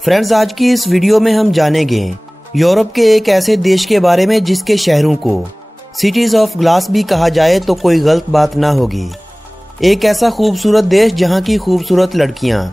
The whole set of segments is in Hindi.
फ्रेंड्स, आज की इस वीडियो में हम जानेंगे यूरोप के एक ऐसे देश के बारे में जिसके शहरों को सिटीज़ ऑफ़ ग्लास भी कहा जाए तो कोई गलत बात ना होगी। एक ऐसा खूबसूरत देश जहाँ की खूबसूरत लड़कियाँ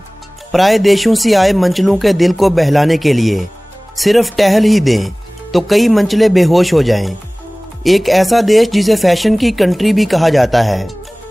प्राय देशों से आए मंचलों के दिल को बहलाने के लिए सिर्फ़ टहल ही दें तो कई मंचले बेहोश हो जाएँ। एक ऐसा देश जिसे फ़ैशन की कंट्री भी कहा जाता है।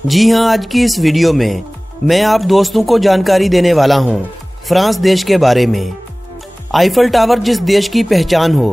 जी हाँ आज की इस वीडियो में मैं आप दोस्तों को जानकारी देने वाला हूँ। फ्रांस देश के बारे में। आईफल टावर जिस देश की पहचान हो,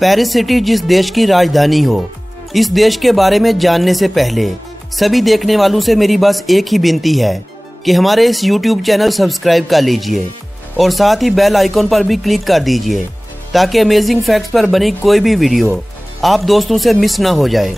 पेरिस सिटी जिस देश की राजधानी हो, इस देश के बारे में जानने से पहले सभी देखने वालों से मेरी बस एक ही विनती है कि हमारे इस YouTube चैनल सब्सक्राइब कर लीजिए और साथ ही बेल आइकॉन पर भी क्लिक कर दीजिए ताकि अमेजिंग फैक्ट्स पर बनी कोई भी वीडियो आप दोस्तों से मिस ना हो जाए।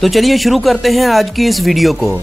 तो चलिए शुरू करते हैं आज की इस वीडियो को।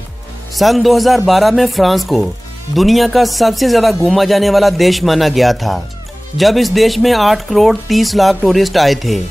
सन 2012 में फ्रांस को दुनिया का सबसे ज़्यादा घूमा जाने वाला देश माना गया था। जब इस देश में 8 करोड़ 30 लाख टूरिस्ट आए थे,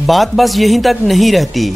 बात बस यहीं तक नहीं रहती।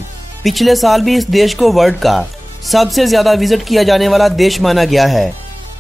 पिछले साल भी इस देश को वर्ल्ड का सबसे ज़्यादा विज़िट किया जाने वाला देश माना गया है,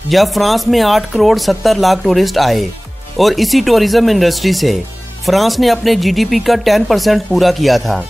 जब फ्रांस में 8 करोड़ 70 लाख टूरिस्ट आए और इसी टूरिज़्म इंडस्ट्री से फ्रांस ने अपने जीडीपी का 10 परसेंट पूरा किया था।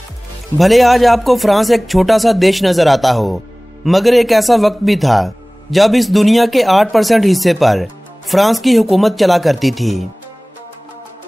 भले आज आपको फ्रांस एक छोटा सा देश नज़र आता हो, मगर एक ऐसा वक्त भी था जब इस दुनिया के 8 परसेंट हिस्से पर फ्रांस की हुकूमत चला करती थी।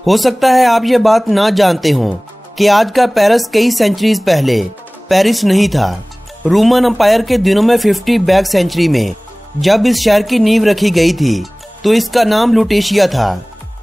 हो सकता है आप ये बात ना जानते हो कि आज का पेरिस कई सेंचुरीज पहले पेरिस नहीं था। रोमन अंपायर के दिनों में 50 बैक सेंचुरी में जब इस शहर की नींव रखी गई थी तो इसका नाम लुटेशिया था।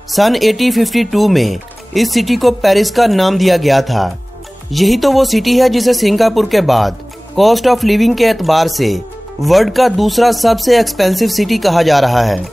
सन 1852 में इस सिटी को पेरिस का नाम दिया गया था। यही तो वो सिटी है जिसे सिंगापुर के बाद कॉस्ट ऑफ़ लिविंग के एतबार से वर्ल्ड का दूसरा सबसे एक्सपेंसिव सिटी कहा जा रहा है।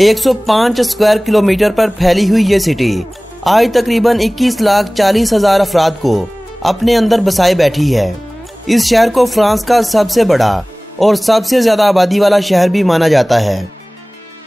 105 स्क्वायर किलोमीटर पर फैली हुई ये सिटी आज तकरीबन 21 लाख चालीस हज़ार अफराद को अपने अंदर बसाए बैठी है। इस शहर को फ्रांस का सबसे बड़ा और सबसे ज़्यादा आबादी वाला शहर भी माना जाता है।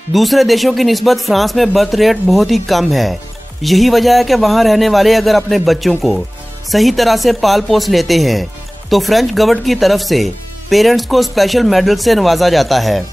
दूसरे देशों की निस्बत फ्रांस में बर्थ रेट बहुत ही कम है। यही वजह है कि वहाँ रहने वाले अगर अपने बच्चों को सही तरह से पाल पोस लेते हैं तो फ्रेंच गवर्नमेंट की तरफ़ से पेरेंट्स को स्पेशल मेडल से नवाजा जाता है।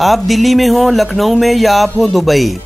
आप दिल्ली में हो लखनऊ में या आप हो दुबई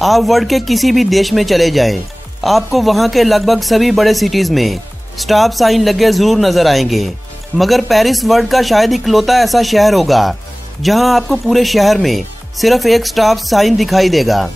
आप वर्ल्ड के किसी भी देश में चले जाएँ, आपको वहाँ के लगभग सभी बड़े सिटीज़ में स्टाफ साइन लगे ज़रूर नज़र आएँगे। मगर पेरिस वर्ल्ड का शायद इकलौता ऐसा शहर होगा जहाँ आपको पूरे शहर में सिर्फ़ एक स्टाफ साइन दिखाई देगा।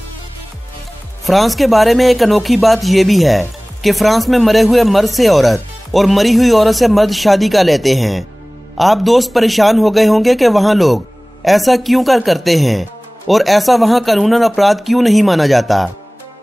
फ्रांस के बारे में एक अनोखी बात यह भी है कि फ्रांस में मरे हुए मर्द से औरत और मरी हुई औरत से मर्द शादी का लेते हैं। आप दोस्त परेशान हो गए होंगे कि वहाँ लोग ऐसा क्यों कर करते हैं? और ऐसा वहाँ कानूनन अपराध क्यों नहीं माना जाता?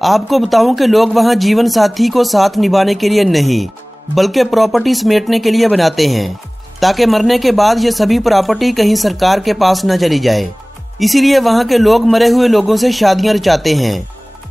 आपको बताऊँ कि लोग वहाँ जीवन साथी को साथ निभाने के लिए नहीं, बल्कि प्रॉपर्टी समेटने के लिए बनाते हैं, ताकि मरने के बाद ये सभी प्रॉपर्टी कहीं सरकार के पास न चली जाए। इसीलिए वहाँ के लोग मरे हुए लोगों से शादियाँ रचाते हैं।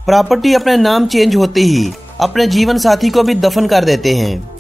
प्रॉपर्टी अपने नाम चेंज होते ही अपने जीवन साथी को भी दफन कर देते हैं।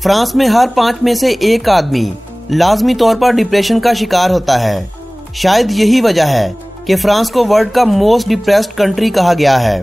फ्रांस में हर पाँच में से एक आदमी लाजमी तौर पर डिप्रेशन का शिकार होता है। शायद यही वजह है कि फ्रांस को वर्ल्ड का मोस्ट डिप्रेस्ड कंट्री कहा गया है।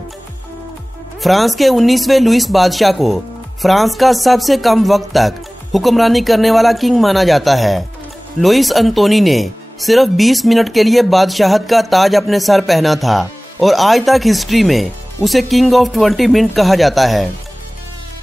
फ्रांस के 19वें लुइस बादशाह को फ्रांस का सबसे कम वक्त तक हुक्मरानी करने वाला किंग माना जाता है। लुइस अंतोनी ने सिर्फ़ 20 मिनट के लिए बादशाहत का ताज अपने सर पहना था और आज तक हिस्ट्री में उसे किंग ऑफ़ 20 मिनट कहा जाता है।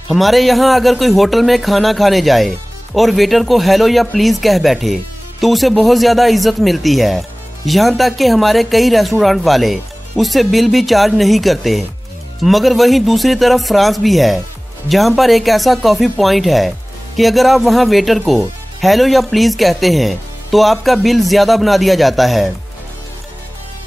हमारे यहाँ अगर कोई होटल में खाना खाने जाए और वेटर को हेलो या प्लीज़ कह बैठे तो उसे बहुत ज़्यादा इज़्ज़त मिलती है। यहाँ तक कि हमारे कई रेस्टोरेंट वाले उससे बिल भी चार्ज नहीं करते। मगर वहीं दूसरी तरफ़ फ्रांस भी है, जहाँ पर एक ऐसा कॉफ़ी पॉइंट है कि अगर आप वहाँ वेटर को हेलो या प्लीज़ कहते हैं तो आपका बिल ज़्यादा बना दिया जाता है।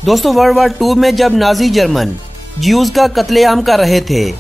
दोस्तों वर्ल्ड वार टू में जब नाजी जर्मन ज्यूज का कत्लेआम कर रहे थे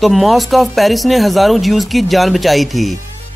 तो मॉस्क ऑफ़ पेरिस ने हज़ारों ज्यूज की जान बचाई थी।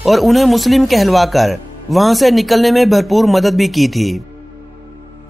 और उन्हें मुस्लिम कहलवाकर वहाँ से निकलने में भरपूर मदद भी की थी।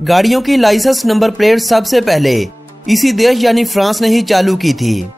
गाड़ियों की लाइसेंस नंबर प्लेट सबसे पहले इसी देश यानी फ्रांस ने ही चालू की थी।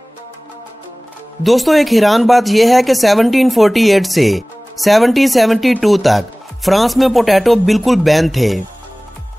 दोस्तों, एक हैरान बात यह है कि 1748 से 1772 तक फ्रांस में पोटैटो बिल्कुल बैन थे।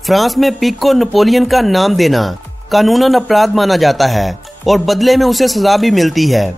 फ्रांस में पिक को नेपोलियन का नाम देना कानूनन अपराध माना जाता है और बदले में उसे सजा भी मिलती है।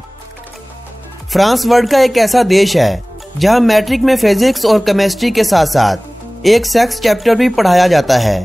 फ्रांस वर्ल्ड का एक ऐसा देश है जहाँ मैट्रिक में फिजिक्स और केमिस्ट्री के साथ साथ एक सेक्स चैप्टर भी पढ़ाया जाता है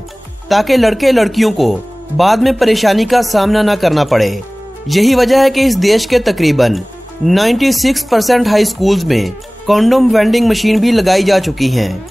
ताकि लड़के लड़कियों को बाद में परेशानी का सामना न करना पड़े। यही वजह है कि इस देश के तकरीबन 96 परसेंट हाई स्कूल्स में कॉन्डोम वेंडिंग मशीन भी लगाई जा चुकी हैं।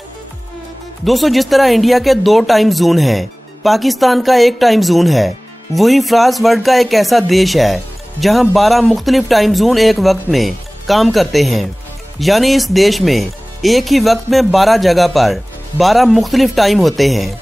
दोस्तों जिस तरह इंडिया के दो टाइम जोन हैं, पाकिस्तान का एक टाइम जोन है वही फ्रांस वर्ल्ड का एक ऐसा देश है जहाँ 12 मुख्तलिफ़ टाइम जोन एक वक्त में काम करते हैं। यानी इस देश में एक ही वक्त में 12 जगह पर 12 मुख्तलिफ़ टाइम होते हैं।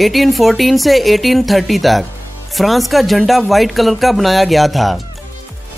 1814 से 1830 तक फ्रांस का झंडा व्हाइट कलर का बनाया गया था।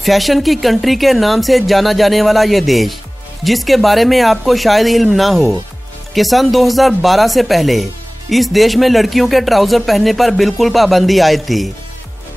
फ़ैशन की कंट्री के नाम से जाना जाने वाला यह देश, जिसके बारे में आपको शायद इल्म ना हो, कि सन 2012 से पहले इस देश में लड़कियों के ट्राउज़र पहनने पर बिल्कुल पाबंदी आई थी।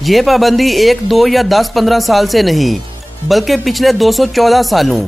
ये पाबंदी एक, दो या दस, पंद्रह साल से नहीं बल्कि पिछले 214 सालों,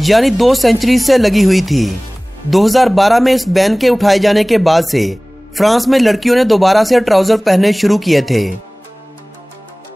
यानी दो सेंचुरी से लगी हुई थी। 2012 में इस बैन के उठाए जाने के बाद से फ्रांस में लड़कियों ने दोबारा से ट्राउज़र पहनने शुरू किए थे।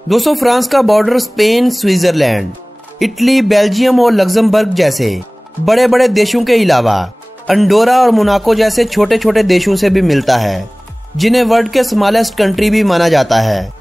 दोस्तों, फ्रांस का border Spain, Switzerland, Italy, Belgium और लग्जमबर्ग जैसे बड़े बड़े देशों के अलावा अंडोरा और मोनाको जैसे छोटे छोटे देशों से भी मिलता है, जिन्हें वर्ल्ड के स्मॉलेस्ट कंट्री भी माना जाता है।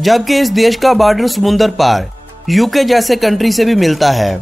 जबकि इस देश का बॉर्डर समुद्र पार यूके जैसे कंट्री से भी मिलता है।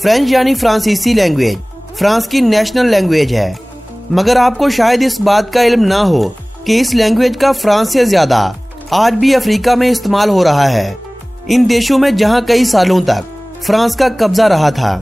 फ्रेंच यानी फ्रांसीसी लैंग्वेज फ्रांस की नेशनल लैंग्वेज है। मगर आपको शायद इस बात का इल्म ना हो कि इस लैंग्वेज का फ्रांस से ज़्यादा आज भी अफ्रीका में इस्तेमाल हो रहा है। इन देशों में जहाँ कई सालों तक फ्रांस का कब्जा रहा था।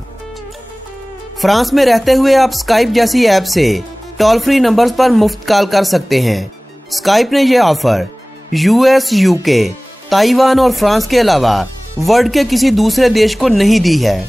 फ्रांस में रहते हुए आप स्काइप जैसी ऐप से टोल फ्री नंबर्स पर मुफ़्त कॉल कर सकते हैं। स्काइप ने यह ऑफ़र यूएस यूके ताइवान और फ्रांस के अलावा वर्ल्ड के किसी दूसरे देश को नहीं दी है।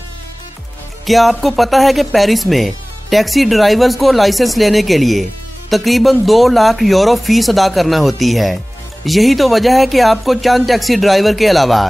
क्या आपको पता है कि पेरिस में टैक्सी ड्राइवर्स को लाइसेंस लेने के लिए तकरीबन दो लाख यूरो फ़ीस अदा करना होती है? यही तो वजह है कि आपको चंद टैक्सी ड्राइवर के अलावा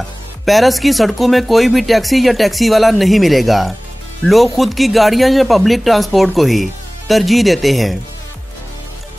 पेरिस की सड़कों में कोई भी टैक्सी या टैक्सी वाला नहीं मिलेगा। लोग खुद की गाड़ियाँ या पब्लिक ट्रांसपोर्ट को ही तरजीह देते हैं।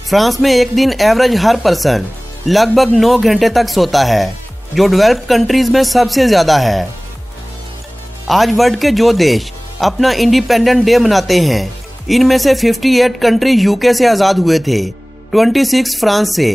फ्रांस में एक दिन एवरेज हर पर्सन लगभग नौ घंटे तक सोता है। जो डेवलप्ड कंट्रीज़ में सबसे ज़्यादा है। आज वर्ल्ड के जो देश अपना इंडिपेंडेंट डे मनाते हैं, इनमें से 58 कंट्री यूके से आज़ाद हुए थे 26 फ्रांस से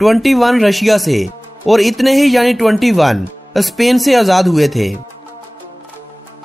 21 रशिया से, और इतने ही यानी 21 स्पेन से आज़ाद हुए थे।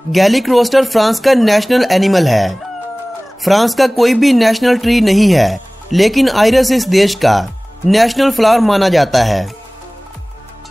गैलिक रोस्टर फ्रांस का नेशनल एनिमल है। फ्रांस का कोई भी नेशनल ट्री नहीं है, लेकिन आयरस इस देश का नेशनल फ्लावर माना जाता है।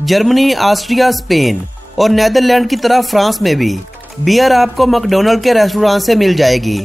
जर्मनी, ऑस्ट्रिया, स्पेन और नेदरलैंड की तरह फ्रांस में भी। बियर आपको मैकडोनल्ड के रेस्टोरेंट से मिल जाएगी।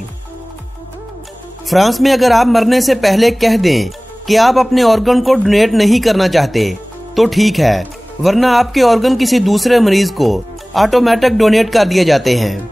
फ्रांस में अगर आप मरने से पहले कह दें कि आप अपने ऑर्गन को डोनेट नहीं करना चाहते तो ठीक है, वरना आपके ऑर्गन किसी दूसरे मरीज़ को ऑटोमेटिक डोनेट कर दिए जाते हैं।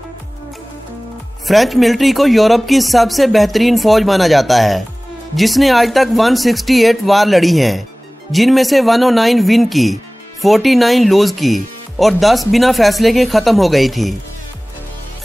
फ्रेंच मिलिट्री को यूरोप की सबसे बेहतरीन फौज माना जाता है, जिसने आज तक 168 वार लड़ी हैं, जिनमें से 109 विन की 49 लूज की और 10 बिना फैसले के खत्म हो गई थी।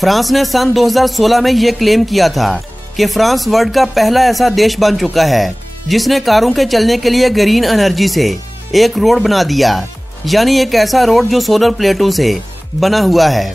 फ्रांस ने सन 2016 में यह क्लेम किया था कि फ्रांस वर्ल्ड का पहला ऐसा देश बन चुका है, जिसने कारों के चलने के लिए ग्रीन एनर्जी से एक रोड बना दिया, यानी एक ऐसा रोड जो सोलर प्लेटों से बना हुआ है।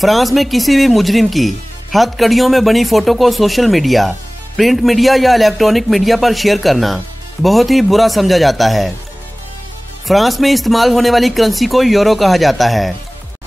फ्रांस में किसी भी मुजरिम की हथकड़ियों में बनी फ़ोटो को सोशल मीडिया, प्रिंट मीडिया या इलेक्ट्रॉनिक मीडिया पर शेयर करना बहुत ही बुरा समझा जाता है। फ्रांस में इस्तेमाल होने वाली करेंसी को यूरो कहा जाता है,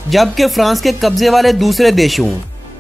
जबकि फ्रांस के कब्जे वाले दूसरे देशों,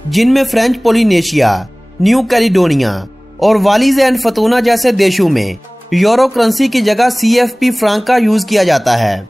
जिनमें फ्रेंच पोलिनेशिया न्यू कैलिडोनिया और वालीज एंड फतूना जैसे देशों में यूरो करेंसी की जगह सी एफ़ पी फ्रांक का यूज़ किया जाता है।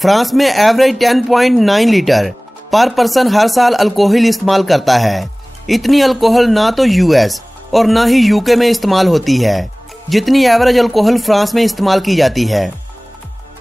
फ्रांस में एवरेज 10.9 लीटर पर पर्सन हर साल अल्कोहल इस्तेमाल करता है। इतनी अल्कोहल ना तो यूएस और ना ही यूके में इस्तेमाल होती है, जितनी एवरेज अल्कोहल फ्रांस में इस्तेमाल की जाती है।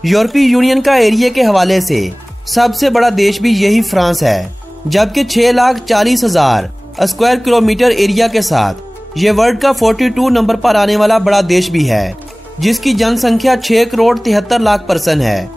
यूरोपीय यूनियन का एरिया के हवाले से, सबसे बड़ा देश भी यही फ्रांस है, जबकि छह लाख चालीस हज़ार स्क्वायर किलोमीटर एरिया के साथ, ये वर्ल्ड का 42 नंबर पर आने वाला बड़ा देश भी है, जिसकी जनसंख्या 6 करोड़ तिहत्तर लाख पर्सन है।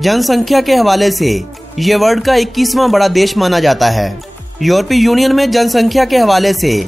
जनसंख्या के हवाले से, ये वर्ल्ड का इक्कीसवां बड़ा देश माना जाता है। यूरोपीय यूनियन में जनसंख्या के हवाले से,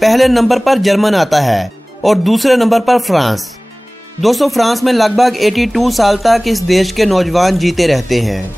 पहले नंबर पर जर्मन आता है और दूसरे नंबर पर फ्रांस। दोस्तों, फ्रांस में लगभग 82 साल तक इस देश के नौजवान जीते रहते हैं।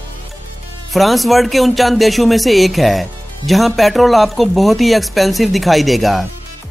फ्रांस वर्ल्ड के उन चंद देशों में से एक है, जहाँ पेट्रोल आपको बहुत ही एक्सपेंसिव दिखाई देगा।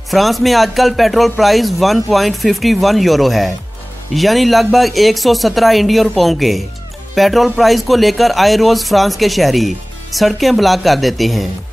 फ्रांस में आजकल पेट्रोल प्राइस 1.51 यूरो है, यानी लगभग 117 इंडियन रुपयों के। पेट्रोल प्राइस को लेकर आए रोज फ्रांस के शहरी सड़कें ब्लॉक कर देते हैं।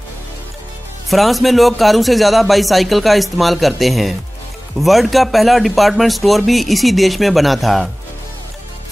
फ्रांस में लोग कारों से ज़्यादा बाईसाइकिल का इस्तेमाल करते हैं। वर्ल्ड का पहला डिपार्टमेंट स्टोर भी इसी देश में बना था।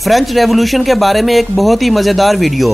फ्रेंच रेवोल्यूशन के बारे में एक बहुत ही मज़ेदार वीडियो।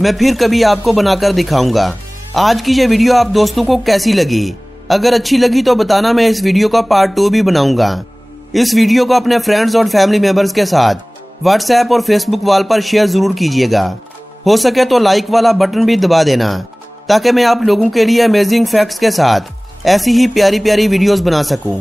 मैं फिर कभी आपको बनाकर दिखाऊँगा। आज की ये वीडियो आप दोस्तों को कैसी लगी? अगर अच्छी लगी तो बताना मैं इस वीडियो का पार्ट टू भी बनाऊँगा। इस वीडियो को अपने फ्रेंड्स और फैमिली मेंबर्स के साथ व्हाट्सएप और फेसबुक वाल पर शेयर ज़रूर कीजिएगा। हो सके तो लाइक वाला बटन भी दबा देना, ताकि मैं आप लोगों के लिए अमेजिंग फैक्ट्स के साथ ऐसी ही प्यारी प्यारी वीडियोस बना सकूँ।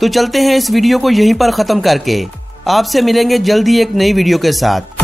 तो चलते हैं इस वीडियो को यहीं पर खत्म करके। आपसे मिलेंगे जल्दी एक नई वीडियो के साथ।